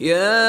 يا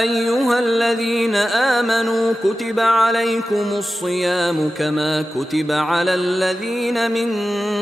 ايها الذين امنوا كتب عليكم الصيام كما كتب على الذين من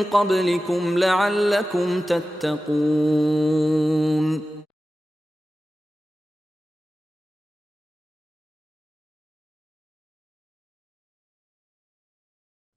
قبلكم لعلكم تتقون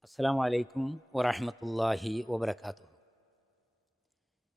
അസ്സാം വലൈക്കും വറഹമത്തല്ലാഹി വബർക്കാത്തു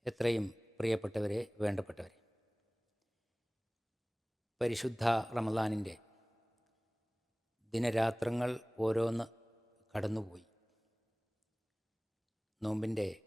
എത്രയും പ്രിയപ്പെട്ടവരെ വേണ്ടപ്പെട്ടവരെ പരിശുദ്ധ റമദാനിന്റെ ദിനരാത്രങ്ങൾ ഓരോന്ന് കടന്നുപോയി. നോമ്പിന്റെ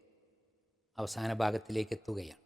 അവസാന ഭാഗത്തിലേക്ക് എത്തുകയാണ്.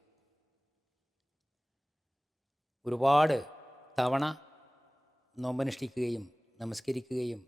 ഒരുപാട് തവണ നോമ്പനുഷ്ഠിക്കുകയും നമസ്കരിക്കുകയും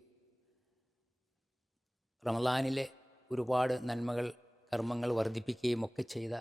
റമദാനിലെ ഒരുപാട് നന്മകൾ കർമ്മങ്ങൾ വർദ്ധിപ്പിക്കുകയും ഒക്കെ ചെയ്ത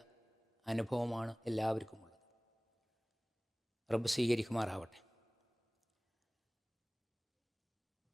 അനുഭവമാണ് എല്ലാവർക്കും റബ്ബ് സ്വീകരിക്കുമാറാവട്ടെ.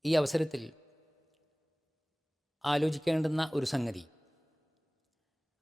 ഈ അവസരത്തിൽ ആലോചിക്കേണ്ടുന്ന ഒരു സംഗതി.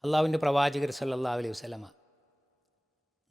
അള്ളാവിന്റെ പ്രവാചകർ സല്ലാ അലൈഹി വസ്ലമ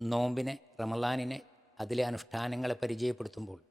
നോമ്പിനെ റമലാനിനെ അതിലെ അനുഷ്ഠാനങ്ങളെ പരിചയപ്പെടുത്തുമ്പോൾ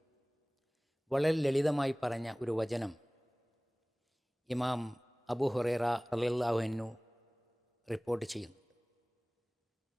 വളരെ ലളിതമായി പറഞ്ഞ ഒരു വചനം ഇമാം അബു ഹുറേറ റലിയല്ലാഹുവിനു റിപ്പോർട്ട് ചെയ്യുന്നു.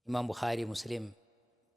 ഇമാം ബുഹാരി മുസ്ലിം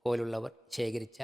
പോലുള്ളവർ ശേഖരിച്ച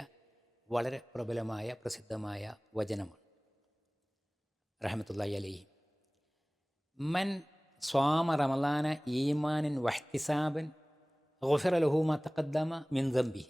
വളരെ പ്രബലമായ പ്രസിദ്ധമായ വചനമാണ്. റഹമത്തുല്ലാഹി അലൈഹി. മൻ സ്വാമ റമലാന ഈമാനിൻ വഹ്തിസാബൻ ഗുഫിറ ലഹു മാ തഖദ്ദമ മിൻ ദംബി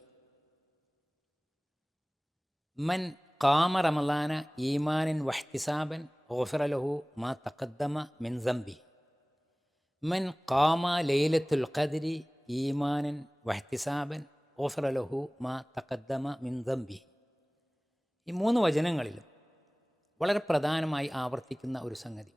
മൻ കാമ റമലാന ഈമാനിൻ വഹ്തിസാബൻ ഗുഫിറ ലഹു മാ തഖദ്ദമ മിൻ ദംബി മൻ കാമ ലൈലത്തുൽ ഖദ്രി ഈമാനൻ വഹ്തിസാബൻ ഗുഫിറ ലഹു മാ മിൻ ദംബി. ഈ മൂന്ന് വചനങ്ങളിലും വളരെ പ്രധാനമായി ആവർത്തിക്കുന്ന ഒരു സംഗതി.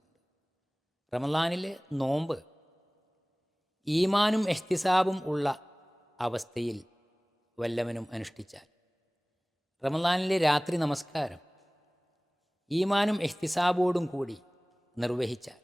റമദാനിലെ നോമ്പ് ഈമാനും എഹ്തിസാബും ഉള്ള അവസ്ഥയിൽ വല്ലവനും അനുഷ്ഠിച്ചാൽ റമദാനിലെ രാത്രി നമസ്കാരം ഈമാനും എഹ്തിസാബോടും കൂടി നിർവഹിച്ചാൽ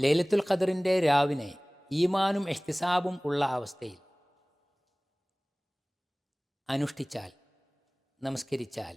ലൈലത്തുൽ ഖദറിന്റെ രാവിനെ ഈമാനും എഹ്തിസാബും ഉള്ള അവസ്ഥയിൽ അനുഷ്ഠിച്ചാൽ നമസ്കരിച്ചാൽ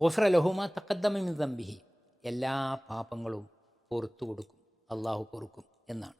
ഒഫ്ര ലഹുമ തക്കദ്ദമിൻ തമ്പിഹി എല്ലാ പാപങ്ങളും പൊറത്തു കൊടുക്കും അള്ളാഹു പൊറുക്കും എന്നാണ്.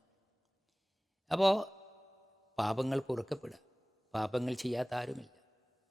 അപ്പോൾ പാപങ്ങൾ പൊറുക്കപ്പെടുക പാപങ്ങൾ ചെയ്യാത്ത ആരുമില്ല.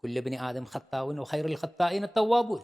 കുല്ലബിന് ആദം ഖത്താവുൻ ഹൈറുൽ ഖത്തായിന തവാബൂൻ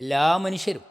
എല്ലാ മനുഷ്യരും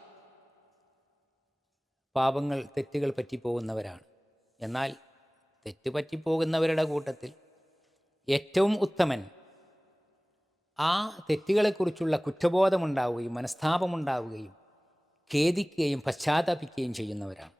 പാപങ്ങൾ തെറ്റുകൾ പറ്റിപ്പോകുന്നവരാണ്. എന്നാൽ തെറ്റ് പറ്റിപ്പോകുന്നവരുടെ കൂട്ടത്തിൽ ഏറ്റവും ഉത്തമൻ. ആ തെറ്റുകളെക്കുറിച്ചുള്ള കുറ്റബോധമുണ്ടാവുകയും മനസ്താപമുണ്ടാവുകയും ഖേദിക്കുകയും പശ്ചാത്താപിക്കുകയും ചെയ്യുന്നവരാണ്.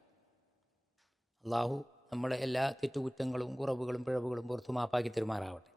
അള്ളാഹു നമ്മളെ എല്ലാ തെറ്റുകുറ്റങ്ങളും കുറവുകളും പിഴവുകളും പുറത്തു മാപ്പാക്കി തെരുമാറാവട്ടെ.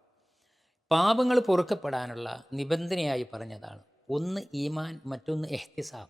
പാപങ്ങൾ പൊറുക്കപ്പെടാനുള്ള നിബന്ധനയായി പറഞ്ഞതാണ്. ഒന്ന് ഈമാൻ മറ്റൊന്ന് എഹ്തിസാബ്.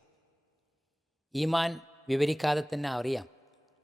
ഈമാൻ വിവരിക്കാതെ തന്നെ അറിയാം.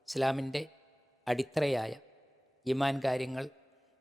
ഇസ്ലാമിന്റെ അടിത്തറയായ ഈമാൻ കാര്യങ്ങൾ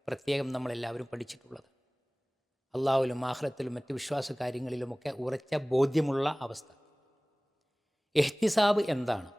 പ്രത്യേകം നമ്മളെല്ലാവരും പഠിച്ചിട്ടുള്ളത്. അള്ളാഹുലും ആഹ്ലത്തിലും മറ്റ് വിശ്വാസ കാര്യങ്ങളിലുമൊക്കെ ഉറച്ച ബോധ്യമുള്ള അവസ്ഥ. എഹ്തിസാബ് എന്താണ്?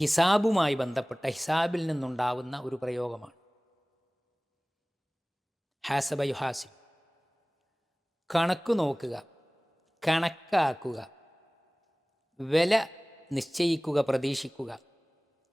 ഹിസാബുമായി ബന്ധപ്പെട്ട ഹിസാബിൽ നിന്നുണ്ടാവുന്ന ഒരു പ്രയോഗമാണ്. ഹാസബ യുഹാസിബ് കണക്ക് നോക്കുക കണക്കാക്കുക വില നിശ്ചയിക്കുക പ്രതീക്ഷിക്കുക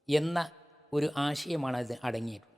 എന്ന ഒരു ആശയമാണ് അത് അടങ്ങിയിട്ടുള്ളത്.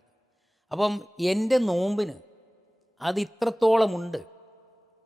അപ്പം എന്റെ നോമ്പിന് അത് ഇത്രത്തോളമുണ്ട്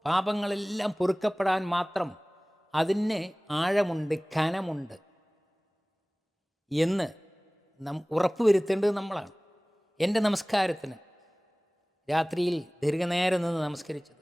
പാപങ്ങളെല്ലാം പൊറുക്കപ്പെടാൻ മാത്രം അതിന് ആഴമുണ്ട് കനമുണ്ട് എന്ന് നം ഉറപ്പുവരുത്തേണ്ടത് നമ്മളാണ്. എന്റെ നമസ്കാരത്തിന് രാത്രിയിൽ ദീർഘനേരം നിന്ന് നമസ്കരിച്ചത്.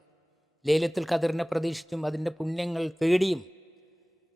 ലേലത്തിൽ ഖദറിനെ പ്രതീക്ഷിച്ചും അതിന്റെ പുണ്യങ്ങൾ തേടിയും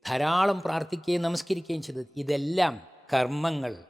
ധാരാളം പ്രാർത്ഥിക്കുകയും നമസ്കരിക്കുകയും ചെയ്തത്. ഇതെല്ലാം കർമ്മങ്ങൾ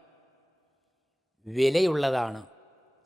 വിലയുള്ളതാണ്.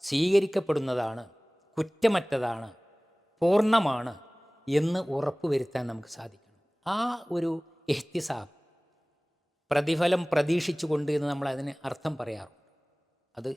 സ്വീകരിക്കപ്പെടുന്നതാണ് കുറ്റമറ്റതാണ് പൂർണമാണ് എന്ന് ഉറപ്പുവരുത്താൻ നമുക്ക് സാധിക്കണം. ആ ഒരു എഹ്തിസാബ് പ്രതിഫലം പ്രതീക്ഷിച്ചുകൊണ്ട് എന്ന് നമ്മൾ അതിന് അർത്ഥം പറയാറുണ്ട്. അത്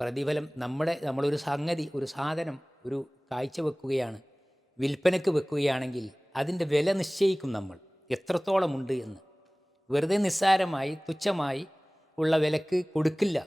പ്രതിഫലം നമ്മുടെ നമ്മളൊരു സംഗതി ഒരു സാധനം ഒരു കാഴ്ച വെക്കുകയാണ് വിൽപ്പനയ്ക്ക് വെക്കുകയാണെങ്കിൽ അതിന്റെ വില നിശ്ചയിക്കും നമ്മൾ. എത്രത്തോളമുണ്ട് എന്ന്. വെറുതെ നിസ്സാരമായി തുച്ഛമായി ഉള്ള വിലക്ക് കൊടുക്കില്ല.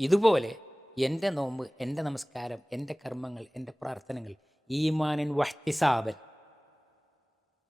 ഇതുപോലെ എന്റെ നോമ്പ് എന്റെ നമസ്കാരം എന്റെ കർമ്മങ്ങൾ എന്റെ പ്രാർത്ഥനകൾ ഈമാനൻ വഹ്തിസാബൻ.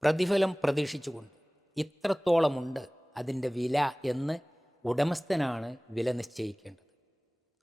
പ്രതിഫലം പ്രതീക്ഷിച്ചുകൊണ്ട് ഇത്രത്തോളമുണ്ട് അതിന്റെ വില എന്ന് ഉടമസ്ഥനാണ് വില നിശ്ചയിക്കേണ്ടത്.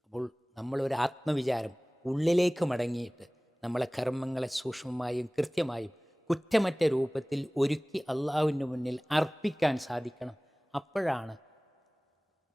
അപ്പോൾ നമ്മളൊരു ആത്മവിചാരം ഉള്ളിലേക്ക് മടങ്ങിയിട്ട് നമ്മളെ കർമ്മങ്ങളെ സൂക്ഷ്മമായും കൃത്യമായും കുറ്റമറ്റ രൂപത്തിൽ ഒരുക്കി അള്ളാഹുവിന്റെ മുന്നിൽ അർപ്പിക്കാൻ സാധിക്കണം. അപ്പോഴാണ്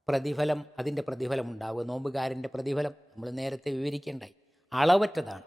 പ്രതിഫലം അതിന്റെ പ്രതിഫലം ഉണ്ടാവുക നോമ്പുകാരന്റെ പ്രതിഫലം നമ്മൾ നേരത്തെ വിവരിക്കേണ്ടായി. അളവറ്റതാണ്.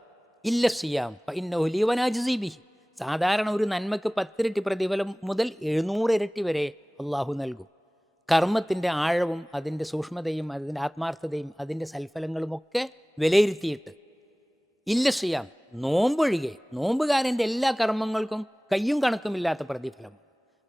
ഇല്ല സിയാം ഇന്നൊലീവനാജീബി സാധാരണ ഒരു നന്മയ്ക്ക് പത്തിരട്ടി പ്രതിഫലം മുതൽ എഴുന്നൂറ് ഇരട്ടി വരെ അള്ളാഹു നൽകും. കർമ്മത്തിന്റെ ആഴവും അതിന്റെ സൂക്ഷ്മതയും അതിന്റെ ആത്മാർത്ഥതയും അതിന്റെ സൽഫലങ്ങളുമൊക്കെ വിലയിരുത്തിയിട്ട്. ഇല്ല സിയാം നോമ്പൊഴികെ നോമ്പുകാരന്റെ എല്ലാ കർമ്മങ്ങൾക്കും കയ്യും കണക്കുമില്ലാത്ത പ്രതിഫലം.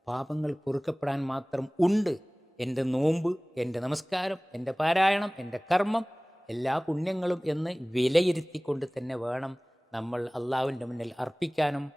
പാപങ്ങൾ പൊറുക്കപ്പെടാൻ മാത്രം ഉണ്ട്. എന്റെ നോമ്പ് എന്റെ നമസ്കാരം എന്റെ പാരായണം എന്റെ കർമ്മം എല്ലാ പുണ്യങ്ങളും എന്ന് വിലയിരുത്തിക്കൊണ്ട് തന്നെ വേണം നമ്മൾ അള്ളാഹുവിന്റെ മുന്നിൽ അർപ്പിക്കാനും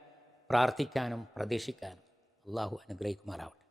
പ്രാർത്ഥിക്കാനും പ്രതീക്ഷിക്കാനും. അള്ളാഹു അനുഗ്രഹിക്കുമാറാവട്ടെ.